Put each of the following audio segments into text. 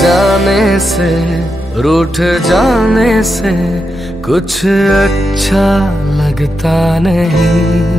जाने से, रूठ जाने से कुछ अच्छा लगता नहीं।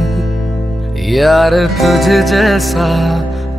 यार तुझ जैसा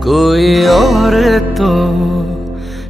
कोई और तो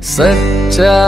सच्चा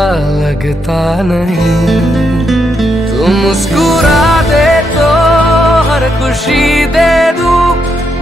लगता नहीं। तुम मुस्कुरा खुशी दे दू,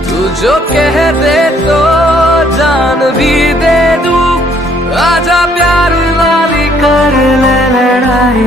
तू जो कह दे तो जान भी दे दू। आजा प्यार वाली कर ले लड़ाई।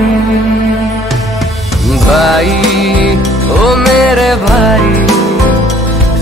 भाई, ओ मेरे भाई,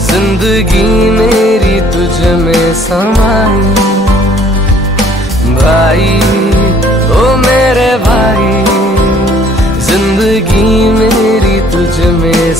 ज़िंदगी मेरी तुझ में समाई।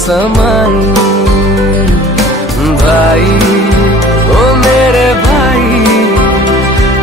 समाई भाई, ओ मेरे भाई,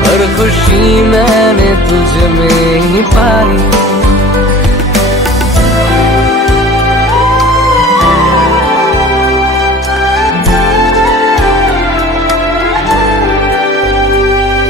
हर खुशी मैंने तुझ में ही पाई।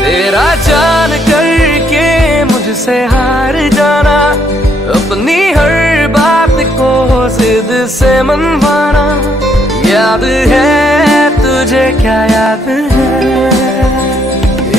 तेरा जान करके मुझसे हार जाना, अपनी हर को सिद्ध से मनवाना। याद है तुझे क्या याद है?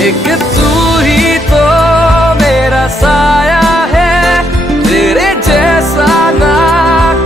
एक तू ही तो मेरा साया है। तेरे जैसा ना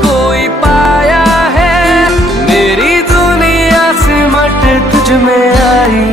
कोई पाया है। मेरी दुनिया सिमट तुझ में आई।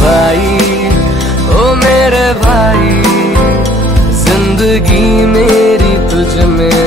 भाई, ओ मेरे भाई, ज़िंदगी में तुझ में